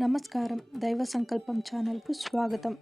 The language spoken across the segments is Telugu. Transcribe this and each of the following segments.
నమస్కారం. దైవ సంకల్పం ఛానల్కు స్వాగతం.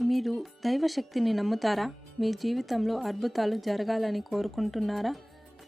మీరు దైవశక్తిని నమ్ముతారా? మీ జీవితంలో అద్భుతాలు జరగాలని కోరుకుంటున్నారా?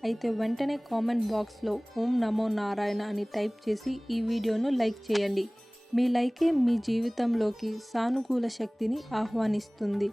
అయితే వెంటనే కామెంట్ బాక్స్లో ఓం నమో నారాయణ అని టైప్ చేసి ఈ వీడియోను లైక్ చేయండి. మీ లైకే మీ జీవితంలోకి సానుకూల శక్తిని ఆహ్వానిస్తుంది.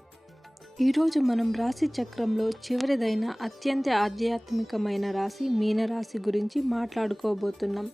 ఈరోజు మనం రాశి చక్రంలో చివరిదైన అత్యంత ఆధ్యాత్మికమైన రాశి మీనరాశి గురించి మాట్లాడుకోబోతున్నాం.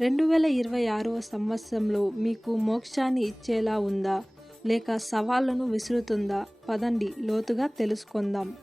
రెండు వేల ఇరవై ఆరవ సంవత్సరంలో మీకు మోక్షాన్ని ఇచ్చేలా ఉందా? లేక సవాళ్ళను విసురుతుందా? పదండి లోతుగా తెలుసుకుందాం.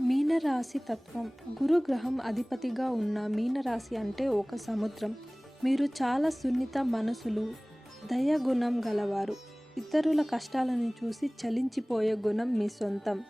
మీనరాశి తత్వం. గురు గ్రహం అధిపతిగా ఉన్న మీనరాశి అంటే ఒక సముద్రం. మీరు చాలా సున్నిత మనసులు దయగుణం గలవారు. ఇతరుల కష్టాలను చూసి చలించిపోయే గుణం మీ సొంతం.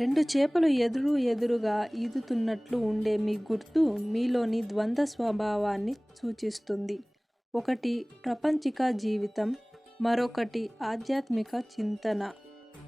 రెండు చేపలు ఎదురు ఎదురుగా ఈదుతున్నట్లు ఉండే మీ గుర్తు మీలోని ద్వంద్వ స్వభావాన్ని సూచిస్తుంది. ఒకటి ప్రపంచిక జీవితం. మరొకటి ఆధ్యాత్మిక చింతన.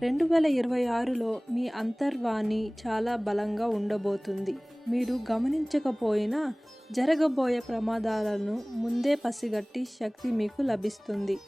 రెండు వేల ఇరవై ఆరులో మీ అంతర్వాణి చాలా బలంగా ఉండబోతుంది. మీరు గమనించకపోయినా జరగబోయే ప్రమాదాలను ముందే పసిగట్టి శక్తి మీకు లభిస్తుంది.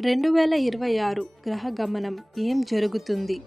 రెండు వేల ఇరవై ఆరు గ్రహ గమనం ఏం జరుగుతుంది?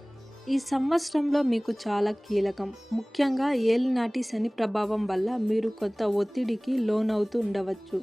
ఈ సంవత్సరంలో మీకు చాలా కీలకం. ముఖ్యంగా ఏలినాటి శని ప్రభావం వల్ల మీరు కొత్త ఒత్తిడికి లోనవుతూ ఉండవచ్చు.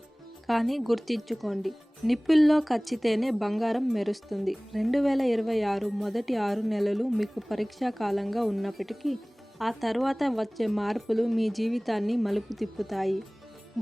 కానీ గుర్తించుకోండి నిప్పుల్లో కచ్చితేనే బంగారం మెరుస్తుంది. రెండు వేల ఇరవై ఆరు మొదటి ఆరు నెలలు మీకు పరీక్షా కాలంగా ఉన్నప్పటికీ ఆ తర్వాత వచ్చే మార్పులు మీ జీవితాన్ని మలుపు తిప్పుతాయి.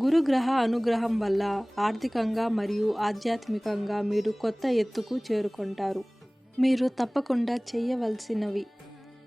గురుగ్రహ అనుగ్రహం వల్ల ఆర్థికంగా మరియు ఆధ్యాత్మికంగా మీరు కొత్త ఎత్తుకు చేరుకుంటారు. మీరు తప్పకుండా చేయవలసినవి.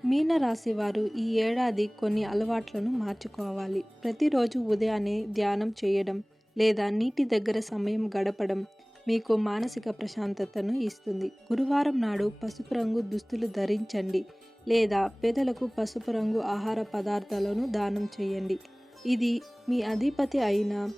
మీనరాశి వారు ఈ ఏడాది కొన్ని అలవాట్లను మార్చుకోవాలి. ప్రతిరోజు ఉదయాన్నే ధ్యానం చేయడం లేదా నీటి దగ్గర సమయం గడపడం మీకు మానసిక ప్రశాంతతను ఇస్తుంది. గురువారం నాడు పసుపు రంగు దుస్తులు ధరించండి లేదా పేదలకు పసుపు రంగు ఆహార పదార్థాలను దానం చేయండి. ఇది మీ అధిపతి అయిన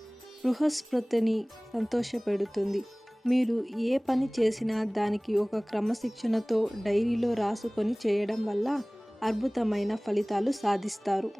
బృహస్పతిని సంతోషపెడుతుంది. మీరు ఏ పని చేసినా దానికి ఒక క్రమశిక్షణతో డైరీలో రాసుకొని చేయడం వల్ల అద్భుతమైన ఫలితాలు సాధిస్తారు.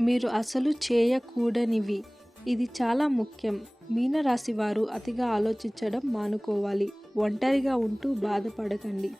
మీరు అసలు చేయకూడనివి. ఇది చాలా ముఖ్యం. మీనరాశి వారు అతిగా ఆలోచించడం మానుకోవాలి. ఒంటరిగా ఉంటూ బాధపడకండి.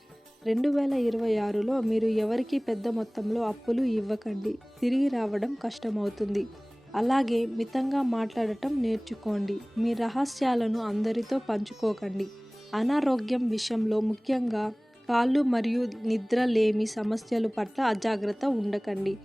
రెండు వేల ఇరవై ఆరులో మీరు ఎవరికి పెద్ద మొత్తంలో అప్పులు ఇవ్వకండి. తిరిగి రావడం కష్టమవుతుంది. అలాగే మితంగా మాట్లాడటం నేర్చుకోండి. మీ రహస్యాలను అందరితో పంచుకోకండి. అనారోగ్యం విషయంలో ముఖ్యంగా కాళ్ళు మరియు నిద్ర లేమి సమస్యల పట్ల అజాగ్రత్త ఉండకండి.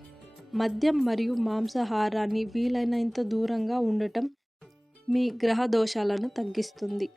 మద్యం మరియు మాంసాహారాన్ని వీలైనంత దూరంగా ఉండటం మీ గ్రహ దోషాలను తగ్గిస్తుంది.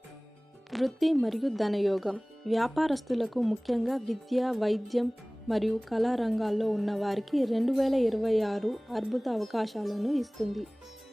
వృత్తి మరియు ధనయోగం. వ్యాపారస్తులకు ముఖ్యంగా విద్య వైద్యం మరియు కళా రంగాల్లో ఉన్న వారికి రెండు వేల ఇరవై ఆరు అద్భుత అవకాశాలను ఇస్తుంది.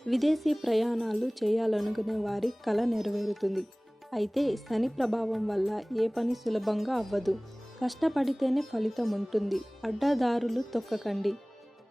విదేశీ ప్రయాణాలు చేయాలనుకునే వారి కళ నెరవేరుతుంది. అయితే శని ప్రభావం వల్ల ఏ పని సులభంగా అవ్వదు. కష్టపడితేనే ఫలితం ఉంటుంది. అడ్డదారులు తొక్కకండి.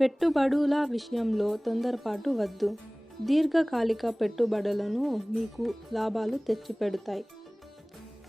పెట్టుబడుల విషయంలో తొందరపాటు వద్దు. దీర్ఘకాలిక పెట్టుబడులను మీకు లాభాలు తెచ్చిపెడతాయి.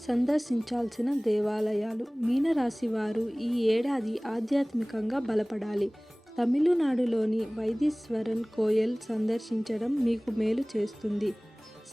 సందర్శించాల్సిన దేవాలయాలు. మీనరాశి వారు ఈ ఏడాది ఆధ్యాత్మికంగా బలపడాలి. తమిళనాడులోని వైదీశ్వరన్ కోయల్ సందర్శించడం మీకు మేలు చేస్తుంది.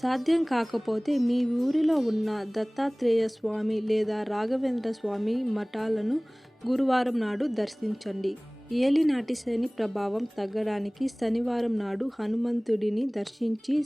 సాధ్యం కాకపోతే మీ ఊరిలో ఉన్న దత్తాత్రేయ స్వామి లేదా రాఘవేంద్ర స్వామి మఠాలను గురువారం నాడు దర్శించండి. ఏలినాటి శని ప్రభావం తగ్గడానికి శనివారం నాడు హనుమంతుడిని దర్శించి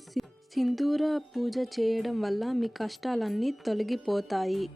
సింధూర పూజ చేయడం వల్ల మీ కష్టాలన్నీ తొలగిపోతాయి.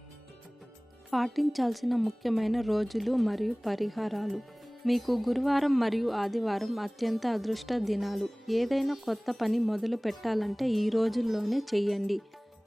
పాటించాల్సిన ముఖ్యమైన రోజులు మరియు పరిహారాలు. మీకు గురువారం మరియు ఆదివారం అత్యంత అదృష్ట దినాలు. ఏదైనా కొత్త పని మొదలు పెట్టాలంటే ఈ రోజుల్లోనే చెయ్యండి.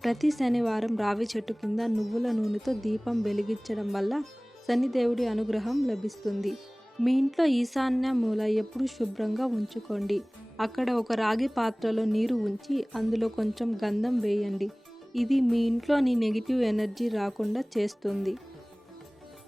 ప్రతి శనివారం రావి చెట్టు కింద నువ్వుల నూనెతో దీపం వెలిగించడం వల్ల శనిదేవుడి అనుగ్రహం లభిస్తుంది. మీ ఇంట్లో ఈశాన్య మూల ఎప్పుడు శుభ్రంగా ఉంచుకోండి. అక్కడ ఒక రాగి పాత్రలో నీరు ఉంచి అందులో కొంచెం గంధం వేయండి. ఇది మీ ఇంట్లోని నెగిటివ్ ఎనర్జీ రాకుండా చేస్తుంది.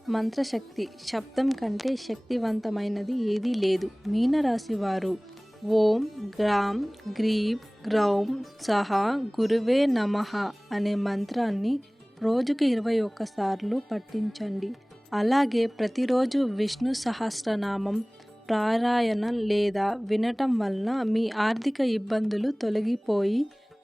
మంత్రశక్తి. శబ్దం కంటే శక్తివంతమైనది ఏదీ లేదు. మీనరాశి వారు ఓం గ్రామ్ గ్రీం గ్రౌం సహా గురువే నమః అనే మంత్రాన్ని రోజుకి ఇరవై ఒక్కసార్లు పట్టించండి అలాగే ప్రతిరోజు విష్ణు సహస్రనామం ప్రారాయణ లేదా వినటం వలన మీ ఆర్థిక ఇబ్బందులు తొలగిపోయి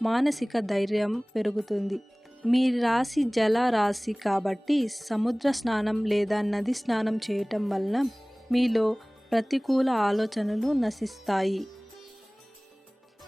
మానసిక ధైర్యం పెరుగుతుంది. మీ రాశి జల రాశి కాబట్టి సముద్ర స్నానం లేదా నది స్నానం చేయటం వలన మీలో ప్రతికూల ఆలోచనలు నశిస్తాయి.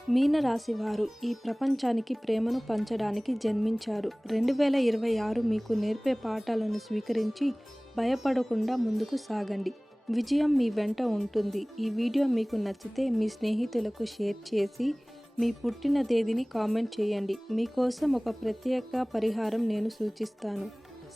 మీనరాశి వారు ఈ ప్రపంచానికి ప్రేమను పంచడానికి జన్మించారు. రెండు వేల ఇరవై ఆరు మీకు నేర్పే పాఠాలను స్వీకరించి భయపడకుండా ముందుకు సాగండి. విజయం మీ వెంట ఉంటుంది. ఈ వీడియో మీకు నచ్చితే మీ స్నేహితులకు షేర్ చేసి మీ పుట్టిన తేదీని కామెంట్ చేయండి. మీకోసం ఒక ప్రత్యేక పరిహారం నేను సూచిస్తాను.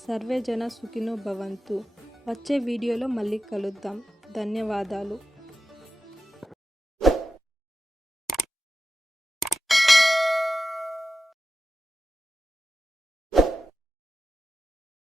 సర్వేజన సుఖినో భవంతు. వచ్చే వీడియోలో మళ్ళీ కలుద్దాం. ధన్యవాదాలు.